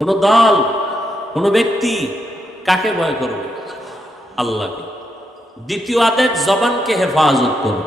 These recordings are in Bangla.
কোন দল কোন ব্যক্তি কাকে ভয় করবে আল্লাহকে দ্বিতীয় আদেশ জবানকে হেফাজত করো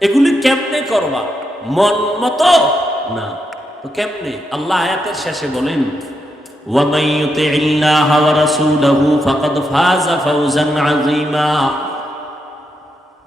এগুলি কেমনে করবা মন মতো না তো কেমনে আল্লাহ আয়াতের শেষে বলেন وَمَن يُطِعِ اللَّهَ وَرَسُولَهُ فَقَدْ فَازَ فَوْزًا عَظِيمًا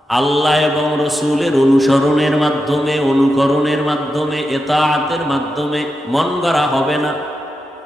আল্লাহ এবং রসুলের অনুসরণের মাধ্যমে অনুকরণের মাধ্যমে এতাআতের মাধ্যমে মন গড়া হবে না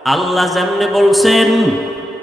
আল্লাহ যেমনে বলছেন,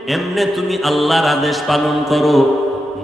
এমনে তুমি আল্লাহর আদেশ পালন করো।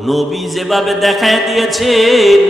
নবী যেভাবে দেখায় দিয়েছেন,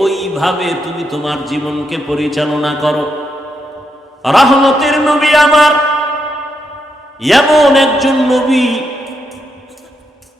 ওইভাবে তুমি তোমার জীবনকে পরিচালনা করো। রহমতের নবী আমার, এমন একজন নবী,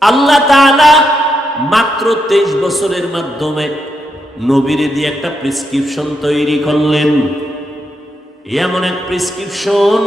আল্লাহ তাআলা মাত্র তেইশ বছরের মাধ্যমে নবীরে দিয়ে একটা প্রেসক্রিপশন তৈরি করলেন। এমন এক প্রেসক্রিপশন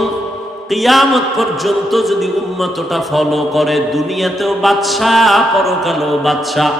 কিয়ামত পর্যন্ত যদি উন্মতটা ফলো করে, দুনিয়াতেও বাদশাহ, পরকালেও বাদশাহ।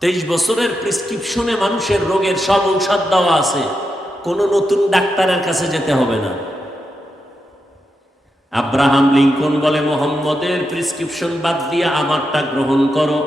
তেইশ বছরের প্রেসক্রিপশনে মানুষের রোগের সব ঔষধ দেওয়া আছে। কোনো নতুন ডাক্তারের কাছে যেতে হবে না। আব্রাহাম লিঙ্কন বলে, মোহাম্মদের প্রেসক্রিপশন বাদ দিয়ে আমারটা গ্রহণ করো।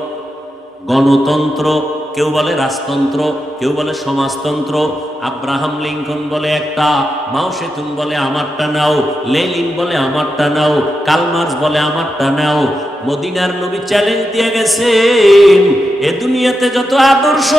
গণতন্ত্র, কেউ বলে রাজতন্ত্র, কেউ বলে সমাজতন্ত্র। আব্রাহাম লিঙ্কন বলে একটা, মাও সেতুন বলে আমারটা নাও লেলিন বলে আমারটা নাও, কালমার্স বলে আমারটা নাও। মদিনার নবী চ্যালেঞ্জ দিয়ে গেছেন, এ দুনিয়াতে যত আদর্শ,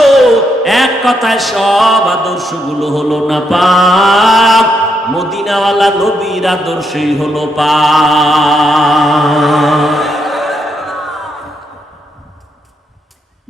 এক কথায় সব আদর্শগুলো হলো না পাপ। মদিনাওয়ালা নবীর আদর্শই হলো পা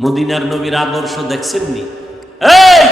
মদিনার নবীর আদর্শ দেখছেন নি এই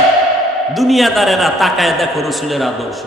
দুনিয়াদারেরা তাকায় দেখো রসুলের আদর্শ।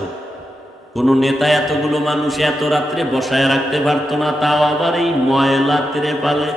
কোন নেতা এতগুলো মানুষ এত রাত্রে বসায় রাখতে পারতো না, তাও আবার এই ময়লা তেরে পালে।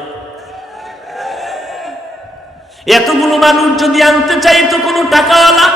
এতগুলো মানুষ যদি আনতে চাইতো কোনো টাকাওয়ালা,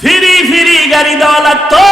ফিরি ফিরি গাড়ি দেওয়া লাগতো।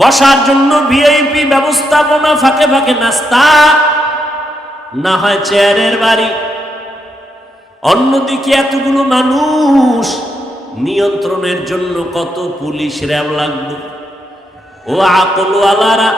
বসার জন্য ভিআইপি ব্যবস্থাপনা ফাঁকে ফাঁকে নাস্তা না হয় চেয়ারের বাড়ি। অন্যদিকে এতগুলো মানুষ নিয়ন্ত্রণের জন্য কত পুলিশ র্যাব লাগবে ও আকলওয়ালারা,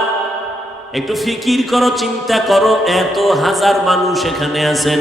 একটু ফিকির করো, চিন্তা করো, এত হাজার মানুষ এখানে আছেন,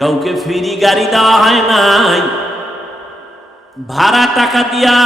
কাউকে ফ্রি গাড়ি দেওয়া হয় নাই। ভাড়া টাকা দিয়া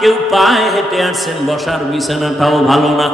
কেউ পায়ে হেঁটে আসছেন, বসার বিছানাটাও ভালো না।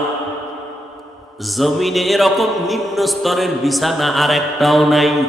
জমিনে এরকম নিম্ন স্তরের বিছানা আর একটাও নাই।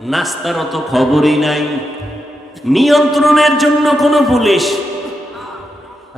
নাস্তার অত খবরই নাই। নিয়ন্ত্রণের জন্য কোনো পুলিশ?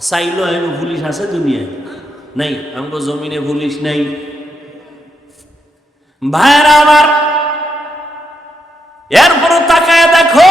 চাইলো এমন পুলিশ আছে দুনিয়ায়? নাই, আমগো জমিনে পুলিশ নাই। ভাইরা আমার, এরপরও তাকায় দেখো।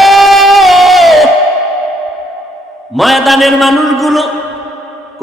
ময়দানের মানুষগুলো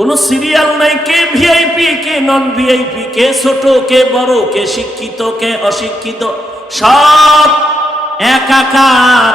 কোনো সিরিয়াল নাই, কে ভিআইপি কে নন ভিআইপি কে ছোট, কে বড়, কে শিক্ষিত, কে অশিক্ষিত, সব একাকার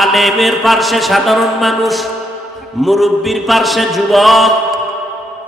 আলেমের পার্শ্বে সাধারণ মানুষ, মুরব্বীর পার্শ্বে যুবক,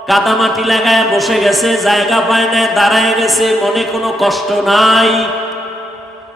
কাদামাটি লাগায় বসে গেছে, জায়গা পায় না দাঁড়ায় গেছে, মনে কোনো কষ্ট নাই।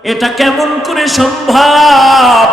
এটা কেমন করে সম্ভব?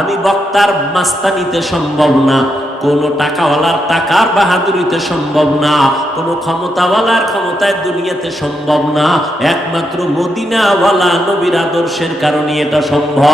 আমি বক্তার মাস্তানিতে সম্ভব না। কোন টাকাওয়ালার টাকার বাহাদুরিতে সম্ভব না, কোন ক্ষমতাওয়ালার ক্ষমতায় দুনিয়াতে সম্ভব না। একমাত্র মদিনাওয়ালা নবীর আদর্শের কারণে এটা সম্ভব।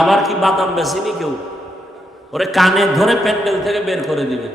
আবার কি বাদাম বেশিনি কেউ? ওরে কানে ধরে প্যান্ডেল থেকে বের করে দিবেন।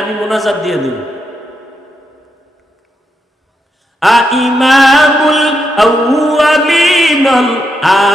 আমি মোনাজাত দিয়ে দেব। ইমামুল আউয়ালিন আল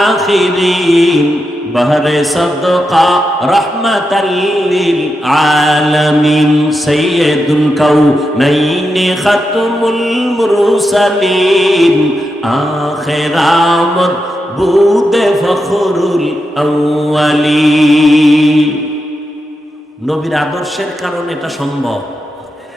আখিরিন, বহরে সদকা রহমাতাল্লিল আলামিন সৈয়দুল কাউনাইন খাতমুল মুরসালিন। আখিরামত বুদে ফখরুল আউয়ালিন। নবীর আদর্শের কারণে এটা সম্ভব।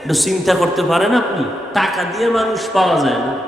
একটু চিন্তা করতে পারেন আপনি, টাকা দিয়ে মানুষ পাওয়া যায় না।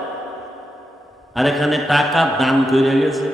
আর এখানে টাকা দান করে গেছে।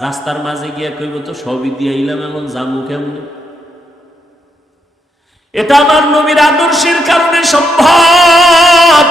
রাস্তার মাঝে গিয়ে কইব, তো সবই দিয়ে আইলাম এমন জামু কেমনে? এটা আমার নবীর আদর্শের কারণে সম্ভব।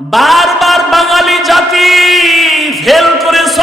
বারবার বাঙালি জাতি ফেল করেছ।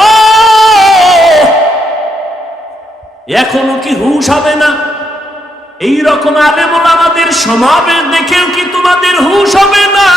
এখনও কি হুশ হবে না? এই রকম আলেমুল আমাদের সমাবেশ দেখেও কি তোমাদের হুশ হবে না?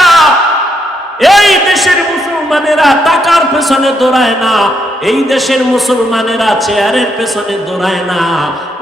এই দেশের মুসলমানেরা টাকার পেছনে দৌড়ায় না, এই দেশের মুসলমানেরা চেয়ারের পেছনে দৌড়ায় না,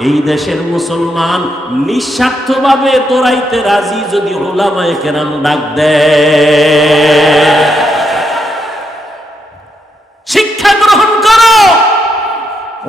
এই দেশের মুসলমান নিঃস্বার্থভাবে দৌড়াইতে রাজি যদি ওলামায়ে কেরাম ডাক দেয় শিক্ষা গ্রহণ করো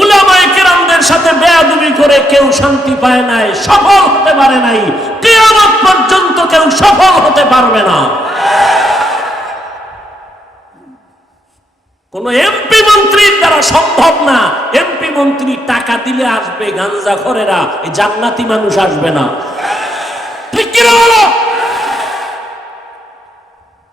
উলামায়ে কেরামদের সাথে বেয়াদবি করে কেউ শান্তি পায় নাই, সফল হতে পারে নাই, কিয়ামত পর্যন্ত কেউ সফল হতে পারবে না। কোন এমপি মন্ত্রীর দ্বারা সম্ভব না। এমপি মন্ত্রী টাকা দিলে আসবে, গাঞ্জা খরেরা, এই জান্নাতি মানুষ আসবে না। ঠিক কিনা বলো?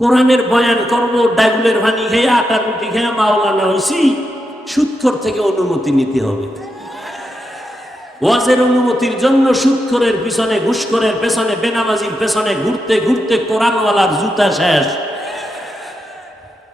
কোরআনের বয়ান করব ডাগুলের ভানি খেয়ে আটা রুটি খেয়ে মাওলানা হয়েছি সুৎখর থেকে অনুমতি নিতে হবে। ওয়াজের অনুমতির জন্য সুৎখরের পিছনে, ঘুষখরের পেছনে, বেনামাজির পেছনে ঘুরতে ঘুরতে কোরআনওয়ালার জুতা শেষ।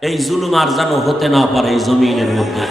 এই জুলুম আর যেন হতে না পারে এই জমিনের মধ্যে।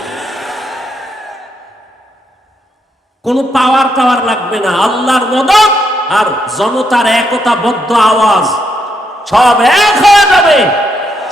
কোন পাওয়ার টাওয়ার লাগবে না, আল্লাহর মদত আর জনতার একতাবদ্ধ আওয়াজ। সব এক হয়ে যাবে,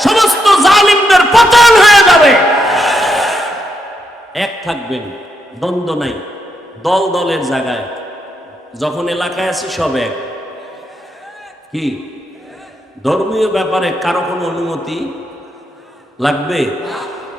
সমস্ত জালিমদের পতন হয়ে যাবে। এক থাকবেন, দ্বন্দ্ব নাই। দল দলের জায়গায়। যখন এলাকায় আছি, সব এক। কি? ধর্মীয় ব্যাপারে কারও কোনো অনুমতি লাগবে?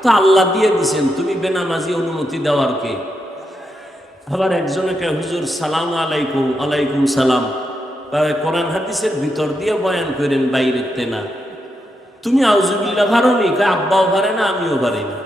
তো আল্লাহ দিয়ে দিছেন। তুমি বেনামাজি অনুমতি দেওয়ার কে? আবার একজনকে হুজুর, সালাম আলাইকুম আলাইকুম সালাম। কোরআন হাদিসের ভিতর দিয়ে বয়ান করেন বাইরের তেনা তুমি আউজুবিল্লা ভারনি? কয়, আব্বাও পারে না, আমিও পারি না।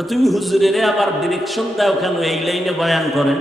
তা তুমি হুজুরেরে আবার ডিরেকশন দাও কেন? এই লাইনে বয়ান করেন।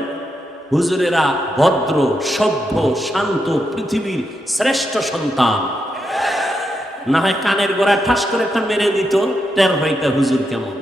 হুজুরেরা ভদ্র, সভ্য, শান্ত পৃথিবীর শ্রেষ্ঠ সন্তান। না হয় কানের গোড়ায় ঠাস করে একটা মেরে দিত, টের হইতে হুজুর কেমন?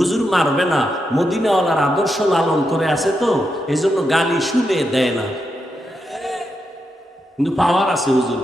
হুজুর মারবে না, মদিনাওয়ালার আদর্শ লালন করে আছে তো এই জন্য গালি শুলে দেয় না। কিন্তু পাওয়ার আছে হুজুর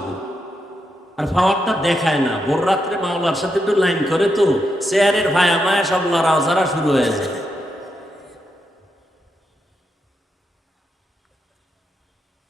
আর পাওয়ারটা দেখায় না। ভোর রাত্রে মাওলার সাথে একটু লাইন করে তো, চেয়ারের ভায়া মায়া সব লড়াও ছাড়া শুরু হয়ে যায়।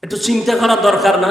একটু চিন্তা করা দরকার না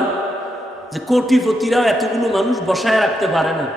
যে কোটিপতিরাও এতগুলো মানুষ বসায় রাখতে পারে না।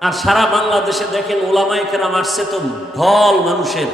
আর সারা বাংলাদেশে দেখেন ওলামাই কেরাম আসছে তো ঢল মানুষের।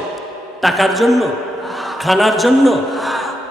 টাকার জন্য? খানার জন্য?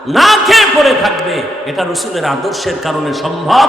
না খেয়ে পড়ে থাকবে। এটা রসুলের আদর্শের কারণে সম্ভব।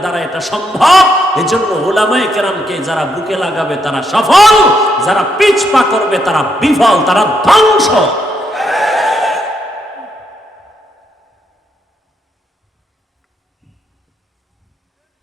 দ্বারা এটা সম্ভব। কেরামকে যারা বুকে লাগাবে তারা সফল, যারা পা করবে তারা বিফল, তারা ধ্বংস।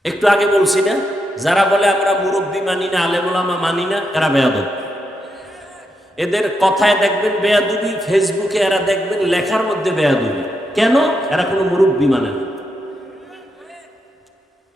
একটু আগে বলছি না, যারা বলে আমরা মুরব্বী মানি না আলেমুলামা মানি না, এরা বেয়াদব। এদের কথায় দেখবেন বেয়াদুবি ফেসবুকে এরা দেখবেন লেখার মধ্যে বেয়াদুবি কেন এরা কোনো মুরব্বী মানে না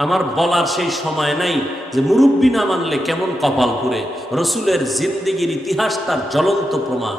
আমার বলার সেই সময় নাই যে মুরব্বী না মানলে কেমন কপাল পুরে রসুলের জিন্দিগির ইতিহাস তার জ্বলন্ত প্রমাণ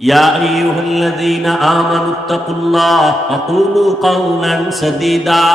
يا أيها الذين آمنوا اتقوا الله وقولوا قولا سديدا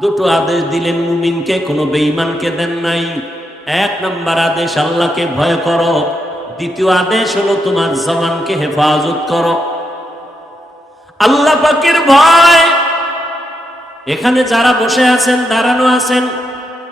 দুটো আদেশ দিলেন মুমিনকে, কোনো বেঈমানকে দেন নাই। এক নম্বর আদেশ, আল্লাহকে ভয় করো। দ্বিতীয় আদেশ হলো তোমার জবানকে হেফাজত করো। আল্লাহ পাকের ভয়। এখানে যারা বসে আছেন, দাঁড়ানো আছেন,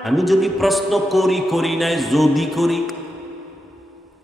আমি যদি প্রশ্ন করি করি নাই, যদি করি,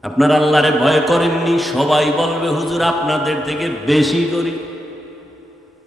আপনার আল্লাহরে ভয় করেননি, সবাই বলবে, হুজুর আপনাদের থেকে বেশি করি।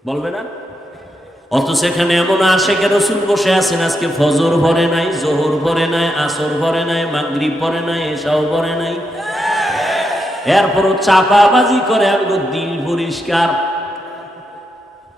বলবে না? অত সেখানে এমন আশেকে রসুল বসে আছেন, আজকে ফজর ভরে নাই, জোহর ভরে নাই, আসর ভরে নাই, মাগরিব ভরে নাই এসাও ভরে নাই। এরপরও চাপাবাজি করে আমগো দিল পরিষ্কার।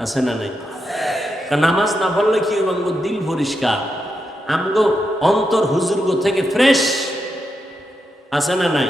আছে না নাই? নামাজ না পড়লে কি আমগো দিল পরিষ্কার। আমগো অন্তর হুজুরগো থেকে ফ্রেশ। আছে না নাই?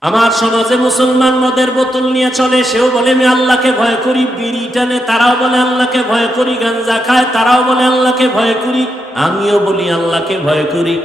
আমার সমাজে মুসলমান মদের বোতল নিয়ে চলে, সেও বলে, আমি আল্লাহকে ভয় করি। বিড়ি টানে, তারাও বলে, আল্লাহকে ভয় করি। গাঞ্জা খায়, তারাও বলে, আল্লাহকে ভয় করি। আমিও বলি, আল্লাহকে ভয় করি।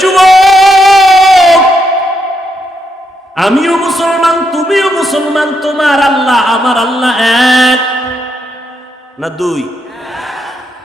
যুবক! আমিও মুসলমান, তুমিও মুসলমান, তোমার আল্লাহ, আমার আল্লাহ এক না দুই?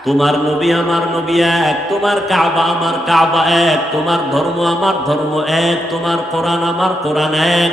তোমার নবী আমার নবী এক, তোমার কাবা আমার কাবা এক, তোমার ধর্ম আমার ধর্ম এক, তোমার কোরআন আমার কোরআন এক।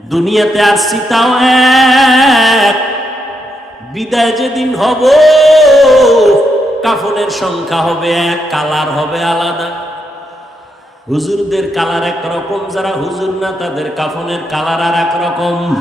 দুনিয়াতে আর সীতাও এক। বিদায় যেদিন হব, কাফনের সংখ্যা হবে এক, কালার হবে আলাদা। হুজুরদের কালার এক রকম, যারা হুজুর না, তাদের কাফনের কালার আর এক রকম।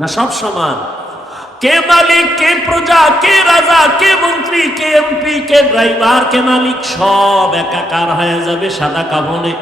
না, সব সমান। কে মালিক, কে প্রজা, কে রাজা, কে মন্ত্রী, কে এমপি, কে ড্রাইভার, কে মালিক, সব একাকার হয়ে যাবে সাদা কাফনে।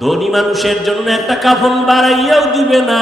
ধনী মানুষের জন্য একটা কাফন বাড়াইয়াও দিবে না।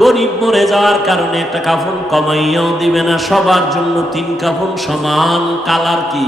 গরিব মরে যাওয়ার কারণে একটা কাফন কমাইয়াও দিবে না। সবার জন্য তিন কাফন সমান, কালার কি?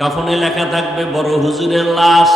কাফনে লেখা থাকবে, বড় হুজুরের লাশ,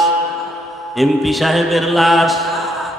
এমপি সাহেবের লাশ,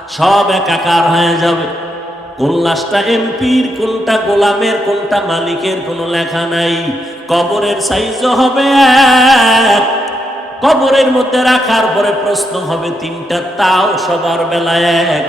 সব একাকার হয়ে যাবে। কোন লাশটা এমপির, কোনটা গোলামের, কোনটা মালিকের, কোনো লেখা নাই। কবরের সাইজও হবে এক। কবরের মধ্যে রাখার পরে প্রশ্ন হবে তিনটা, তাও সবার বেলায় এক।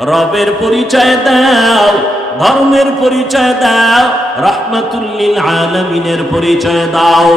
রবের পরিচয় দাও, ধর্মের পরিচয় দাও, রহমাতুল্লিল আলমিনের পরিচয় দাও।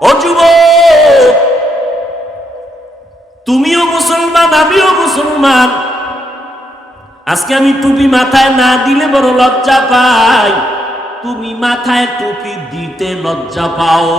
ও যুবক, তুমিও মুসলমান, আমিও মুসলমান। আজকে আমি টুপি মাথায় না দিলে বড় লজ্জা পাই। তুমি মাথায় টুপি দিতে লজ্জা পাও।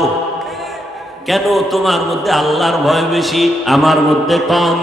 কেন তোমার মধ্যে আল্লাহর ভয় বেশি, আমার মধ্যে কম?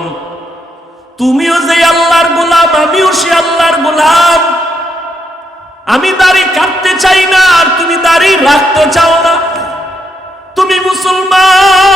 তুমিও যে আল্লাহর গোলাম, আমিও সে আল্লাহর গোলাম। আমি দাড়ি কাটতে চাই না, আর তুমি দাড়ি রাখতে চাও না। তুমি মুসলমান।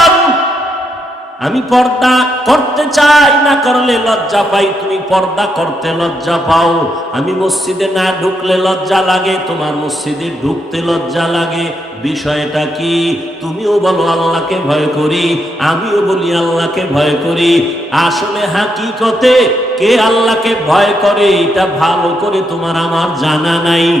আমি পর্দা করতে চাই না করলে লজ্জা পাই, তুমি পর্দা করতে লজ্জা পাও। আমি মসজিদে না ঢুকলে লজ্জা লাগে, তোমার মসজিদে ঢুকতে লজ্জা লাগে। বিষয়টা কি? তুমিও বলো, আল্লাহকে ভয় করি, আমিও বলি, আল্লাহকে ভয় করি। আসলে হাকিকতে কে আল্লাহকে ভয় করে, এটা ভালো করে তোমার আমার জানা নাই।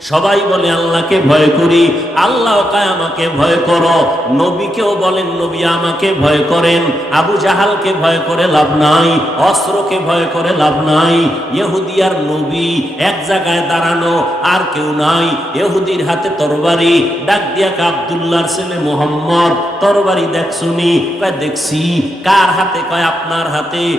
সবাই বলে, আল্লাহকে ভয় করি। আল্লাহ আমাকে ভয় করো। নবীকেও বলেন, নবী আমাকে ভয় করেন। আবু জাহালকে ভয় করে লাভ নাই অস্ত্রকে ভয় করে লাভ নাই। ইহুদি আর নবী এক জায়গায় দাঁড়ানো, আর কেউ নাই। ইহুদির হাতে তরবারি, ডাক দিয়া আব্দুল্লাহর ছেলে মোহাম্মদ, তরবারি দেখছুনি কয়, দেখছি। কার হাতে? কয়, আপনার হাতে।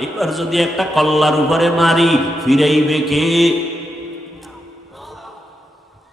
এবার যদি একটা কল্লার উপরে মারি, ফিরাইবে কে?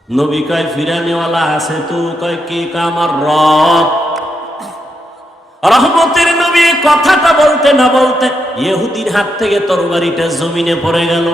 নবী কয়, ফিরানেওয়ালা আছে তু? কয়, কে কামার রব? রহমতের নবী কথাটা বলতে না বলতে ইহুদির হাত থেকে তরবারিটা জমিনে পড়ে গেল।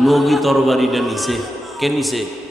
নবী তরবারিটা নিছে কে নিছে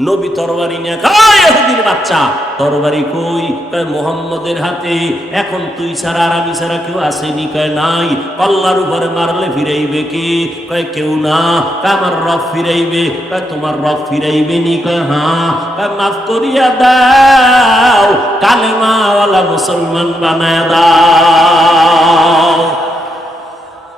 নবী তরবারি নিয়ে কয়, ইহুদির বাচ্চা, তরবারি কই? কয়, মোহাম্মদের হাতে। এখন তুই ছাড়া আর আমি ছাড়া কেউ আসেনি। কয়, নাই। কল্লার উপরে মারলে ফিরাইবে কে? কয়, কেউ না। আমার রব ফিরাইবে। কয়, তোমার রব ফিরাইবে নি? কয় হ্যাঁ। কয়, মাফ করিয়া দাও। কালেমাওয়ালা মুসলমান বানায় দাও।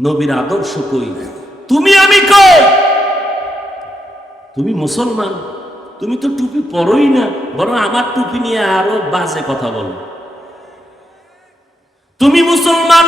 নবীর আদর্শ কই? তুমি আমি কই? তুমি মুসলমান, তুমি তো টুপি পরোই না, বরং আমার টুপি নিয়ে আরও বাজে কথা বলো। তুমি মুসলমান,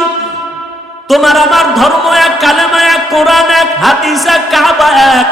তোমার আমার ধর্ম এক, কালেমা এক, কোরআন এক, হাদিস এক, কাবা এক,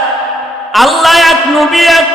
আল্লাহ এক, নবী এক।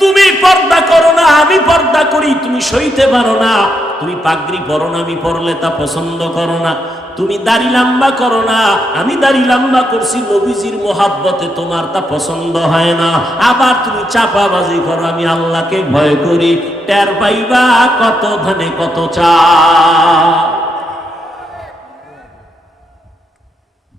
তুমি পর্দা করো না, আমি পর্দা করি, তুমি সইতে পারো না। তুমি পাগড়ি পরো না, আমি পরলে তা পছন্দ করো না। তুমি দাড়ি লম্বা করো না। আমি দাড়ি লম্বা করছি, নবীজির মোহাব্বতে তোমার তা পছন্দ হয় না। আবার তুমি চাপাবাজি করো, আমি আল্লাহকে ভয় করি। টের পাইবা কত ধানে, কত চা।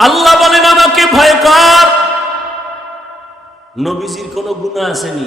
আল্লাহ বলেন, আমাকে ভয় কর। নবীজির কোনো গুণা আসেনি।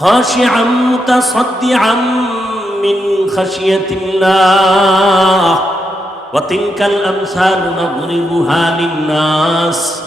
خاشعا متصدعا من خشية الله. وتلك الأمثال نضربها للناس.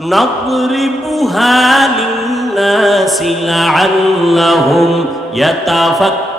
نضربها للناس لعلهم يتفكرون.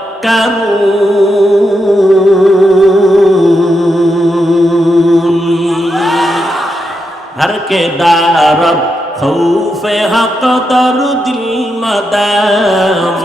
هركي دار رب খৌফে হক দরুদিল মদাম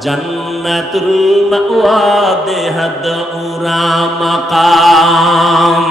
জন্নতুল মাওয়া দেহদ উরা মাকাম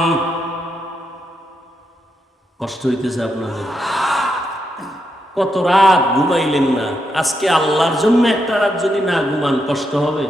কষ্ট হইতেছে আপনাদের। কত রাত ঘুমাইলেন না। আজকে আল্লাহর জন্য একটা রাত যদি না ঘুমান, কষ্ট হবে?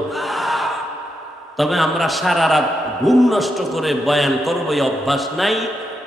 তবে আমরা সারা রাত ঘুম নষ্ট করে বয়ান করব, এই অভ্যাস নাই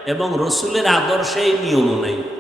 এবং রসুলের আদর্শে নিয়মও নাই।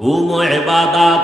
ঘুম ও এবাদাত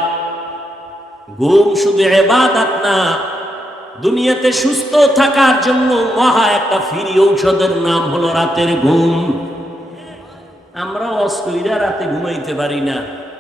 ঘুম শুধু এবাদাত না, দুনিয়াতে সুস্থ থাকার জন্য মহা একটা ফিরি ঔষধের নাম হলো রাতের ঘুম। আমরা অস্কইরা রাতে ঘুমাইতে পারি না।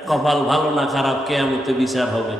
কপাল ভালো না, খারাপ, কেয়ামতে বিচার হবে।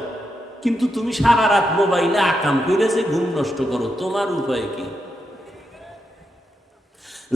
কিন্তু তুমি সারা রাত মোবাইলে আকাম করে যে ঘুম নষ্ট করো, তোমার উপায় কি?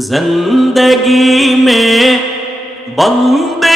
জিন্দগি মে বন্দে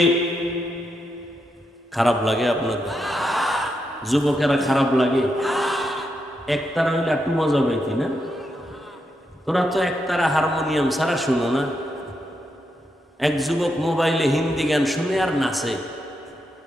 খারাপ লাগে আপনাদের যুবকেরা খারাপ লাগে। একতারা হইলে একটু মজা পাইতি না? তোরা তো একতারা হারমোনিয়াম ছাড়া শুনো না। এক যুবক মোবাইলে হিন্দি গান শুনে আর নাচে।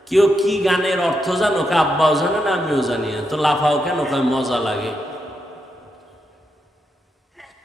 কেউ কি গানের অর্থ জানো কা আব্বাও জানে না, আমিও জানি না। তো লাফাও কেন, কয় মজা লাগে।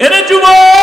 এরে যুবক!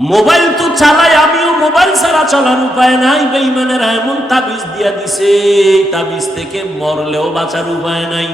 মোবাইল তো চালাই, আমিও মোবাইল ছাড়া চলার উপায় নাই। বেইমানেরা এমন তাবিজ দিয়া দিছে তাবিজ থেকে মরলেও বাঁচার উপায় নাই।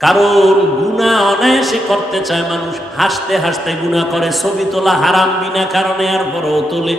কারণ গুণা অনায়াসে করতে চায় মানুষ, হাসতে হাসতে গুণা করে, ছবি তোলা হারাম বিনা কারণে আর বড় তোলে।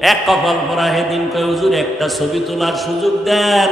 এক কপাল পরা হেদিন কয়, হুজুর, একটা ছবি তোলার সুযোগ দেন।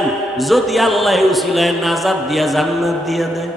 যদি আল্লাহ উসিলায় নাজাদ দিয়া, জান্নাত দিয়া দেয়।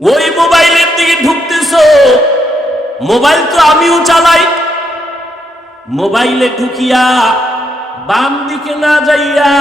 ওই ঢুকতেছ মোবাইল তো আমিও চালাই। মোবাইলে ঢুকিয়া বাম দিকে না যাইয়া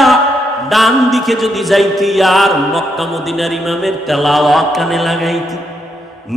ডান দিকে যদি যাইতি আর মক্কা মদিনার ইমামের তেলাওয়া কানে লাগাইতি।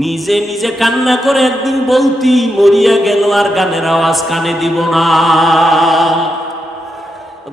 নিজে নিজে কান্না করে একদিন বলতি, মরিয়া গেল আর গানের আওয়াজ কানে দিব না।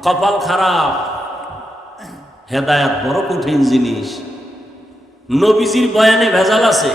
কপাল খারাপ। হেদায়াত বড় কঠিন জিনিস। নবীজির বয়ানে ভেজাল আছে।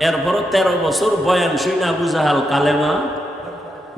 এরপরও তেরো বছর বয়ান শুনে আবু জাহাল কালেমা।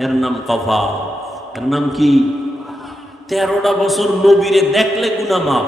এর নাম কফা। এর নাম কি? তেরোটা বছর নবীরে দেখলে গুনা মাপ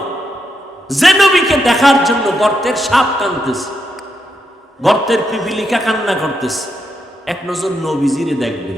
যে নবীকে দেখার জন্য গর্তের সাপ কানতেছে, গর্তের পিপিলিকা কান্না করতেছে, এক নজর নবীজিরে দেখবে।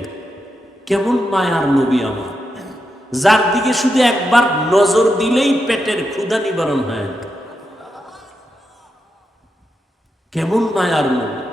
কেমন মায়ার নবী আমার। যার দিকে শুধু একবার নজর দিলেই পেটের ক্ষুধা নিবারণ হয় কেমন মায়ার নবী।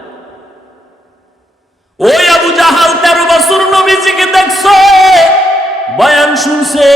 ওই আবু জাহাল তেরো বছর নবীজিকে দেখছ। বয়ান শুনছে,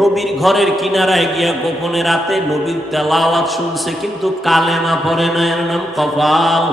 নবীর ঘরের কিনারায় গিয়া গোপনে রাতে নবীর তেলাওয়াত শুনছে, কিন্তু কালেমা পড়ে না, এর নাম কপাল।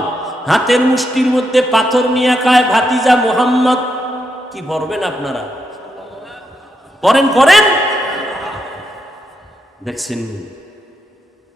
হাতের মুষ্টির মধ্যে পাথর নিয়ে কায়, ভাতিজা মোহাম্মদ। কি পড়বেন আপনারা? পড়েন পড়েন। দেখছেন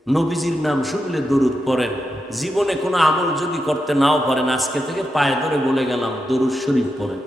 নবীজির নাম শুনলে দরুদ পড়েন। জীবনে কোনো আমল যদি করতে নাও পারেন, আজকে থেকে পায়ে ধরে বলে গেলাম, দরুদ শরীফ পড়েন।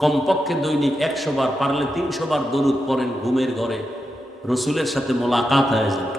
কমপক্ষে দৈনিক একশো বার পারলে তিনশো বার দরুদ পড়েন ঘুমের ঘরে, রসুলের সাথে মোলাকাত হয়ে যাবে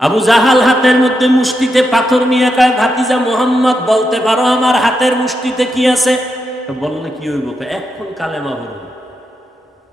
আবু জাহাল হাতের মধ্যে মুষ্টিতে পাথর নিয়ে কায়, ভাতিজা মোহাম্মদ, বলতে পারো আমার হাতের মুষ্টিতে কি আছে? বললে কি হইব? এখন কালেমা বলব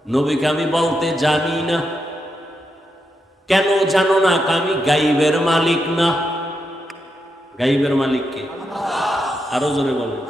নবীকে আমি বলতে জানি না। কেন জানো না আমি গাইবের মালিক না? গাইবের মালিক কে? আরও জোরে বলেন।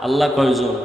আল্লাহ কয়জন?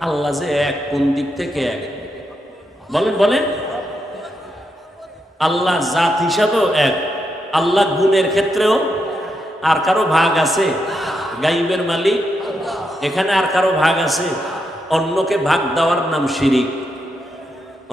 আল্লাহ যে এক, কোন দিক থেকে এক? বলেন বলেন। আল্লাহ জাত হিসাবেও এক। আল্লাহ গুণের ক্ষেত্রেও আর কারও ভাগ আছে? গাইবের মালিক? এখানে আর কারও ভাগ আছে? অন্যকে ভাগ দেওয়ার নাম শিরিক।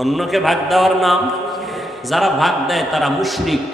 অন্যকে ভাগ দেওয়ার নাম, যারা ভাগ দেয় তারা মুশরিক।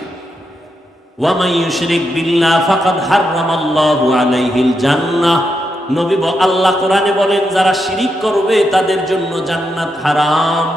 আল্লাহ কোরআনে বলেন, যারা শিরিক করবে তাদের জন্য জান্নাত হারাম।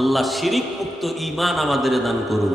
আল্লাহ শিরিক মুক্ত ঈমান আমাদের দান করুন।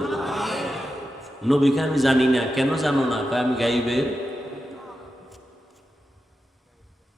নবীকে আমি জানি না, কেন জানো না? আমি গাইবের?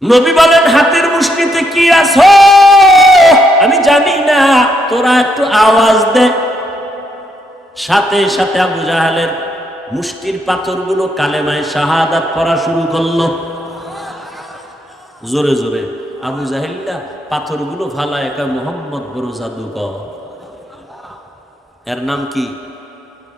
নবী বলেন, হাতের মুষ্টিতে কি আছো? আমি জানি না, তোরা একটু আওয়াজ দে। সাথে সাথে আবু জাহালের মুষ্টির পাথরগুলো কালেমায় শাহাদাত পড়া শুরু করল। জোরে জোরে, আবু জাহিল্লা পাথরগুলো ভালা একা মোহাম্মদ বড় জাদুকর। এর নাম কি?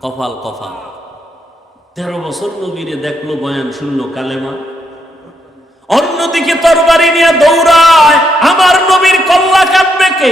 কপাল কপাল তেরো বছর নবীরে দেখল, বয়ান শুনলো, কালেমা। অন্যদিকে তরবারি নিয়ে দৌড়ায়। আমার নবীর কল্লা কাটবে কে?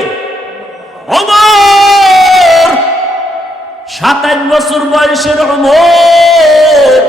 অমর সাতাশ বছর বয়সের অমর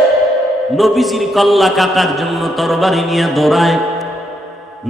নবীজির কল্লা কাটার জন্য তরবারি নিয়ে দৌড়ায়।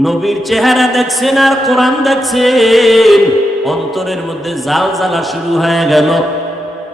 নবীর চেহারা দেখছেন আর কোরআন দেখছেন। অন্তরের মধ্যে জাল জ্বালা শুরু হয়ে গেল।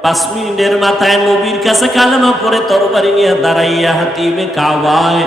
পাঁচ মিনিটের মাথায় নবীর কাছে কালেমা পরে তরবারি নিয়ে দাঁড়াইয়া হাতিমে কাবায়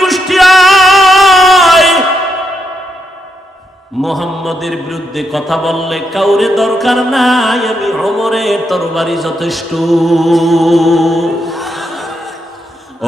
গোষ্ঠী মোহাম্মদের বিরুদ্ধে কথা বললে কাউরে দরকার নাই, আমি অমরের তরবারি যথেষ্ট।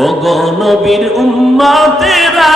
ও গো নবীর উম্মতেরা।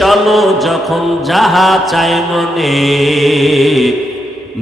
চলো যখন যাহা চায় মনে।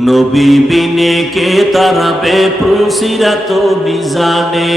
নবী বিনে কে তারাবে প্রসিরাত মিজানে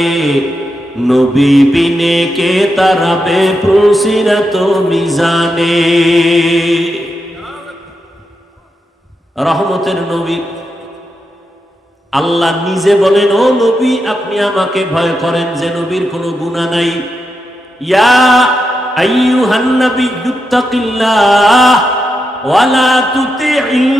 নবী বিনে কে তারাবে প্রসিরাত মিজানে রহমতের নবী, আল্লাহ নিজে বলেন, ও নবী, আপনি আমাকে ভয় করেন যে নবীর কোনো গুণা নাই। ইয়া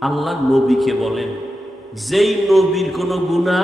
আল্লাহ নবীকে বলেন, যেই নবীর কোনো গুণা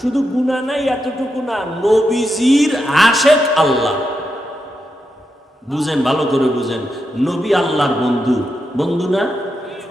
শুধু গুণা নাই, এতটুকু না, নবীজির আশেক আল্লাহ। বুঝেন, ভালো করে বুঝেন, নবী আল্লাহর বন্ধু। বন্ধু না?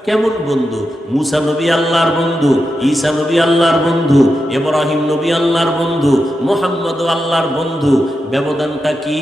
কেমন বন্ধু? মুসা নবী আল্লাহর বন্ধু, ঈসা নবী আল্লাহর বন্ধু এব্রাহিম নবী আল্লাহর বন্ধু মোহাম্মদ আল্লাহর বন্ধু। ব্যবধানটা কি?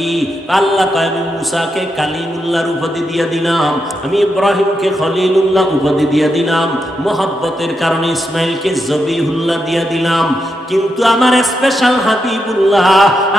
আল্লাহ কয়, আমি মুসাকে কালিমুল্লাহর উপাধি দিয়ে দিলাম, আমি ইব্রাহিমকে খলিলুল্লাহ উপাধি দিয়ে দিলাম, মোহাব্বতের কারণে ইসমাইলকে জবিহুল্লাহ দিয়ে দিলাম। কিন্তু আমার স্পেশাল হাবিবুল্লাহ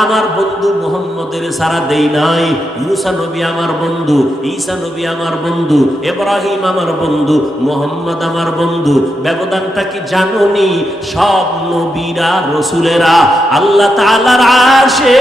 আমার বন্ধু মোহাম্মদের সারা দেই নাই। মুসা নবী আমার বন্ধু, ঈসা নবী আমার বন্ধু, ইব্রাহিম আমার বন্ধু, মোহাম্মদ আমার বন্ধু। ব্যবধানটা কি জানুনি সব নবীরা, রসুলেরা আল্লাহ তাআলার আসে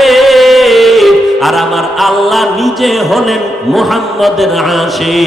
আর আমার আল্লাহ নিজে হলেন মোহাম্মদের আসে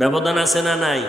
ব্যবধান আছে না নাই?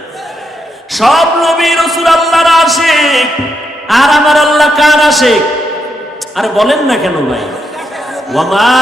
সব নবী রসুল আল্লাহর আশেক আর আমার আল্লাহ কার আশেক? আর বলেন না কেন ভাই? ওয়ামা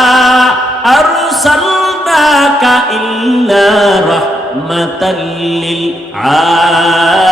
আরসালনাকা ইল্লা রাহমাতাল লিল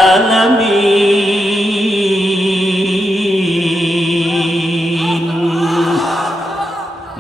আলামিন।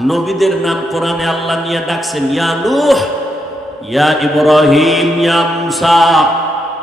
নবীদের নাম কোরআনে আল্লাহ নিয়ে ডাকছেন, ইয়া নূহ, ইয়া ইব্রাহিম, ইয়া মুসা।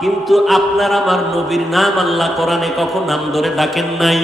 কিন্তু আপনার আমার নবীর নাম আল্লাহ কোরআনে কখন নাম ধরে ডাকেন নাই?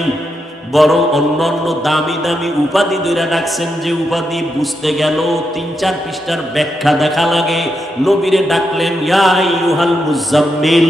বরং অন্য অন্য দামি দামি উপাধি ধরে ডাকছেন যে উপাধি বুঝতে গেল, তিন চার পৃষ্ঠার ব্যাখ্যা দেখা লাগে। নবীরে ডাকলেন, ইয়া আইয়ুহাল মুজাম্মিল,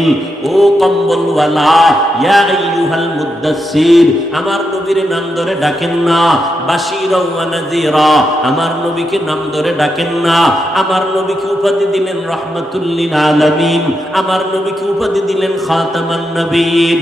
ও কম্বলওয়ালা, ইয়া আইয়ুহাল মুদ্দাসসির আমার নবীরে নাম ধরে ডাকেন না। ওয়া আমার নবীকে নাম ধরে ডাকেন না। আমার নবীকে উপাধি দিলেন রাহমাতুল্লিল আলামিন, আমার নবীকে উপাধি দিলেন খাতামান নবীন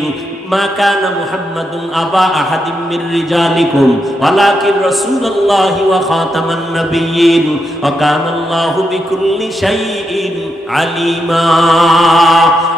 মা কানা মুহাম্মাদুন আবা আহাদিম মির রিজালিকুম, ওয়ালাকিন রাসূলুল্লাহি ওয়া খাতামান নবিয়্যিন, ওয়া কানা আল্লাহু বিকুল্লি শাইইন আলিমা,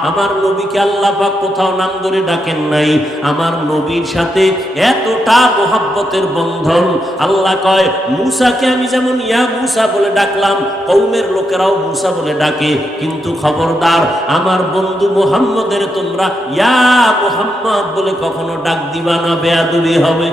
আমার নবীকে আল্লাহ পাক কোথাও নাম ধরে ডাকেন নাই। আমার নবীর সাথে এতটা মোহাব্বতের বন্ধন। আল্লাহ কয়, মূসাকে আমি যেমন ইয়া মূসা বলে ডাকলাম কৌমের লোকেরাও মূসা বলে ডাকে। কিন্তু খবরদার, আমার বন্ধু মোহাম্মদের তোমরা ইয়া মোহাম্মদ বলে কখনো ডাক দিবা না, বেয়াদবি হবে।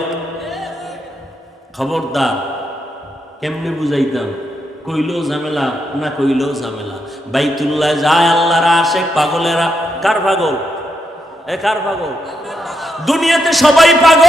খবরদার, কেমনে বুঝাইতাম? কইলেও ঝামেলা, না কইলেও ঝামেলা। বাইতুল্লাহ যায় আল্লাহরা আসে পাগলেরা। কার পাগল? এ কার পাগল? দুনিয়াতে সবাই পাগল!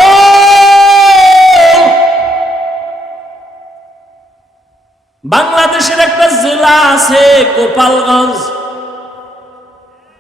বাংলাদেশের একটা জেলা আছে, গোপালগঞ্জ।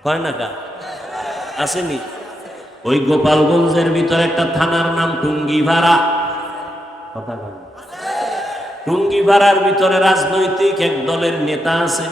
কয় না কা আসেনি? ওই গোপালগঞ্জের ভিতরে একটা থানার নাম টুঙ্গিভাড়া। কথা বল টুঙ্গিভাড়ার ভিতরে রাজনৈতিক এক দলের নেতা আছে।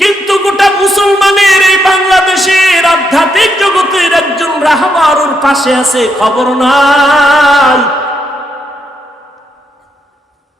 কিন্তু গোটা মুসলমানের এই বাংলাদেশের আধ্যাত্মিক জগতের একজন রাহবার ওর পাশে আছে, খবর নাই।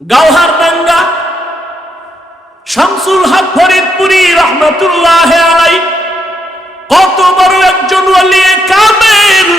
গাওহার শামসুল হক ফরিদপুরি রহমতুল্লাহ আলাই কত বড় একজন কামেল।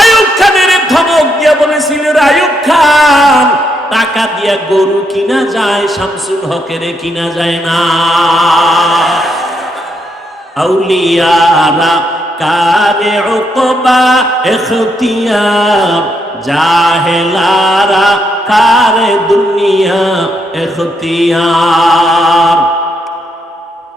আয়ুব খানের ধমক দিয়ে বলেছিলেন আয়ুব খান টাকা দিয়া গরু কিনা যায়, শামসুল হকের কিনা যায় না। আউলিয়ারা কারে উকবা এখতিয়ার জাহেলারা কারে দুনিয়া এখতিয়ার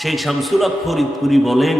সেই শামসুল হক ফরিদপুরি বলেন,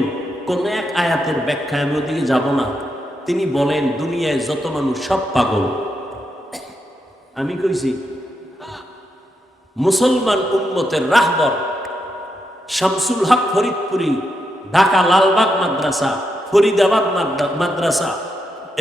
কোন এক আয়াতের ব্যাখ্যা আমি ওদিকে যাব না। তিনি বলেন, দুনিয়ায় যত মানুষ সব পাগল। আমি কইছি, মুসলমান উম্মতের রাহবর শামসুল হক ফরিদপুরি, ঢাকা লালবাগ মাদ্রাসা, ফরিদাবাদ মাদ্রাসা,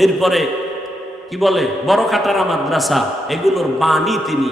এরপরে কি বলে বড় কাটারা মাদ্রাসা, এগুলোর বাণী তিনি।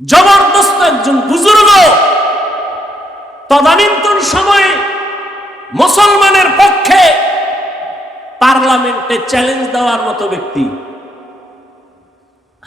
জবরদস্ত একজন বুজুর্গ, তদানীন্তন সময়ে মুসলমানের পক্ষে পার্লামেন্টে চ্যালেঞ্জ দেওয়ার মতো ব্যক্তি।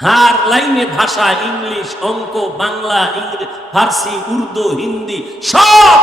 হার লাইনে ভাষা, ইংলিশ, অঙ্ক, বাংলা ইংরেজি ফার্সি, উর্দু, হিন্দি, সব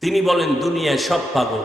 তিনি বলেন, দুনিয়ায় সব পাগল।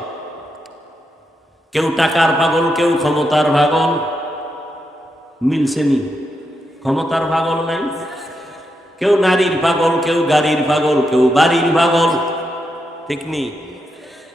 কেউ টাকার পাগল, কেউ ক্ষমতার পাগল। মিলছেনি ক্ষমতার পাগল নাই? কেউ নারীর পাগল, কেউ গাড়ির পাগল, কেউ বাড়ির পাগল। ঠিক নি?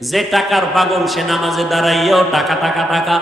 যে টাকার পাগল সে নামাজে দাঁড়াইয়াও টাকা টাকা টাকা।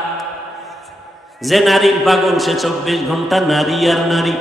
যে নারীর পাগল সে চব্বিশ ঘণ্টা নারী আর নারী।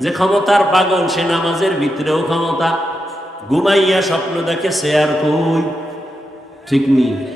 যে ক্ষমতার পাগল সে নামাজের ভিতরেও ক্ষমতা। ঘুমাইয়া স্বপ্ন দেখে সে আর কই? ঠিক নেই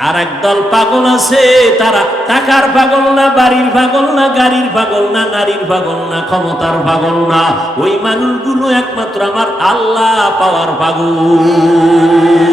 আর একদল পাগল আছে, তারা টাকার পাগল না, বাড়ির পাগল না, গাড়ির পাগল না, নারীর পাগল না, ক্ষমতার পাগল না। ওই মানুষগুলো একমাত্র আমার আল্লাহ পাওয়ার পাগল।